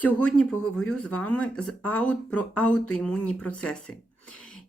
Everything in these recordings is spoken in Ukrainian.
Сьогодні поговорю з вами з аут про аутоімунні процеси.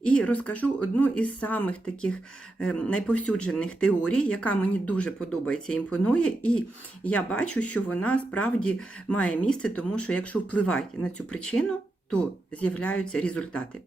І розкажу одну із самих таких е, найповсюджених теорій, яка мені дуже подобається і імпонує, і я бачу, що вона справді має місце, тому що якщо впливати на цю причину, то з'являються результати.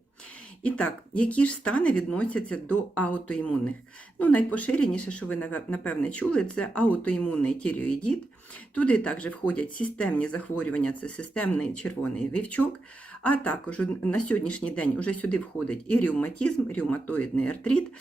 І так, які ж стани відносяться до аутоімунних? Ну, найпоширеніше, що ви напевне чули, це аутоімунний тіреоїдіт. Туди також входять системні захворювання, це системний червоний вівчок. А також на сьогоднішній день уже сюди входить і ревматизм, ревматоїдний артрит,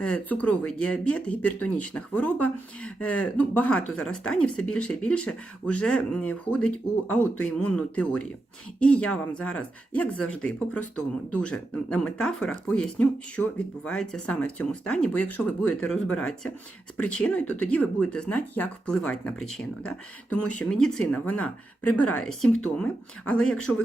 е, цукровий діабет, гіпертонічна хвороба. Е, Ну, багато зараз станів, все більше і більше вже входить у аутоімунну теорію. І я вам зараз, як завжди, по-простому, дуже на метафорах поясню, що відбувається саме в цьому стані, бо якщо ви будете розбиратися з причиною, то тоді ви будете знати, як впливати на причину. Да? Тому що медицина вона прибирає симптоми, але якщо ви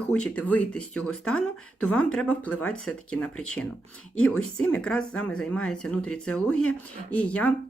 хочете вийти з цього стану, то вам треба впливати все-таки на причину. І ось цим якраз саме займається нутриціологія, і я.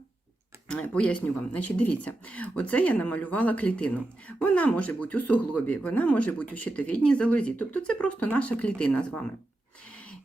е, Поясню вам, значить, дивіться, оце я намалювала клітину. Вона може бути у суглобі, вона може бути у щитовідній залозі. Тобто це просто наша клітина з вами.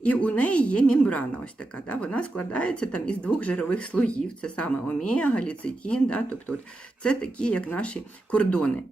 І у неї є мембрана, ось така. Да? Вона складається там із двох жирових слоїв. Це саме омега, ліцитін, да? тобто це такі, як наші кордони.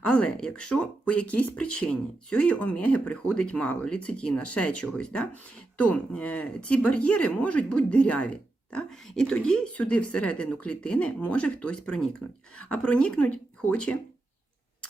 Але якщо по якійсь причині цієї омеги приходить мало, ліцитіна, ще чогось, да? то е, ці бар'єри можуть бути диряві. Да? І тоді сюди всередину клітини може хтось проникнути. А проникнуть хоче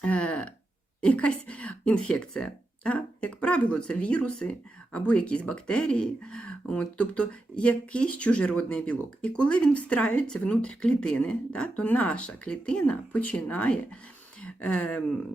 е, якась інфекція. Да? Як правило, це віруси або якісь бактерії, от, тобто якийсь чужеродний білок. І коли він встраюється внутрі клітини, да, то наша клітина починає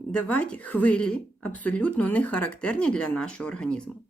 давати хвилі абсолютно не характерні для нашого організму.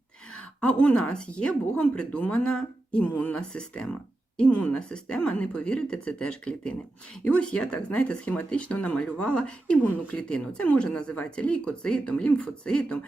А у нас є Богом придумана імунна система. Імунна система, не повірите, це теж клітини. І ось я так, знаєте, схематично намалювала імунну клітину. Це може називатися лейкоцитом, лімфоцитом,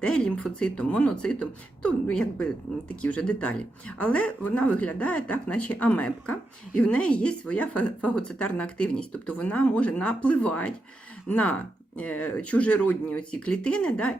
Т-лімфоцитом, моноцитом, то ну, якби такі вже деталі. Але вона виглядає так, наче амебка, і в неї є своя фагоцитарна активність, тобто вона може напливати на е, чужеродні оці клітини, да,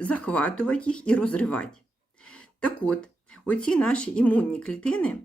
захватувати їх і розривати. Так от, оці наші імунні клітини,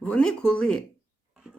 вони коли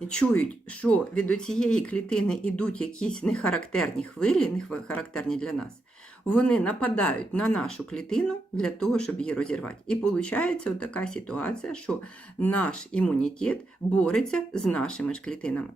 чують, що від цієї клітини йдуть якісь нехарактерні хвилі, не характерні для нас, вони нападають на нашу клітину для того, щоб її розірвати. І виходить така ситуація, що наш імунітет бореться з нашими ж клітинами.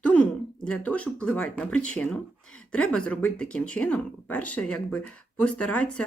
Тому для того, щоб впливати на причину, треба зробити таким чином, перше, якби постаратися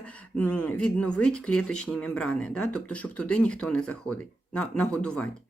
відновити кліточні мембрани, да? тобто, щоб туди ніхто не заходить, нагодувати.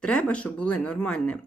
Треба, щоб було нормальне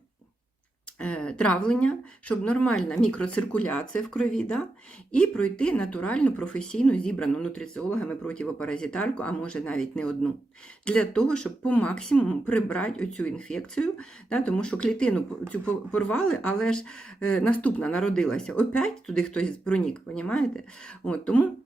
травлення, щоб нормальна мікроциркуляція в крові, да? і пройти натуральну, професійну, зібрану нутриціологами противопаразитарку, а може навіть не одну, для того, щоб по максимуму прибрати оцю інфекцію, да? тому що клітину цю порвали, але ж е, наступна народилася. Опять туди хтось пронік, понімаєте? От, тому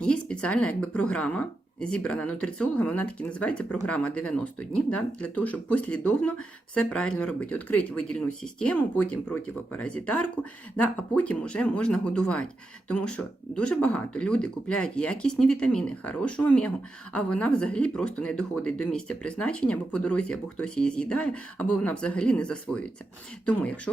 є спеціальна якби, програма, зібрана нутриціологами, вона таки називається програма 90 днів, да, для того, щоб послідовно все правильно робити. Відкрити видільну систему, потім противопаразитарку, да, а потім вже можна годувати. Тому що дуже багато люди купляють якісні вітаміни, хорошу омегу, а вона взагалі просто не доходить до місця призначення, або по дорозі, або хтось її з'їдає, або вона взагалі не засвоюється. Тому, якщо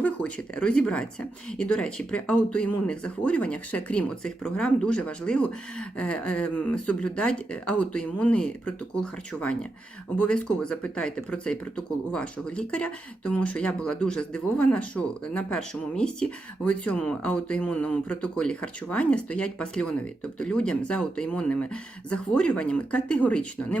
ви хочете розібратися, і, до речі, при аутоімунних захворюваннях, ще крім оцих програм, дуже важливо е, ем, соблюдати е, аутоімунний протокол харчування. Обов'язково запитайте про цей протокол у вашого лікаря, тому що я була дуже здивована, що на першому місці в цьому аутоімунному протоколі харчування стоять пасльонові. Тобто людям з аутоімунними захворюваннями категорично не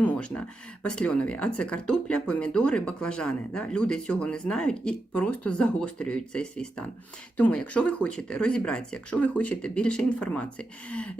можна пасльонові, а це картопля, помідори, баклажани. Да? Люди цього не знають і просто загострюють цей свій стан. Тому, якщо ви хочете розібратися, якщо ви хочете більше інформації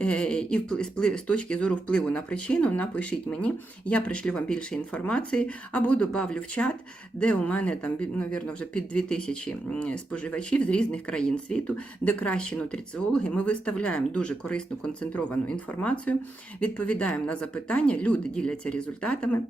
е, і з точки зору впливу на причину, напишіть мені, я пришлю вам більше інформації або добавлю в чат, де у мене там, навірно, вже під 2000 споживачів з різних країн світу, де кращі нутриціологи. Ми виставляємо дуже корисну концентровану інформацію, відповідаємо на запитання, люди діляться результатами.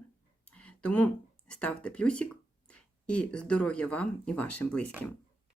Тому ставте плюсик і здоров'я вам і вашим близьким.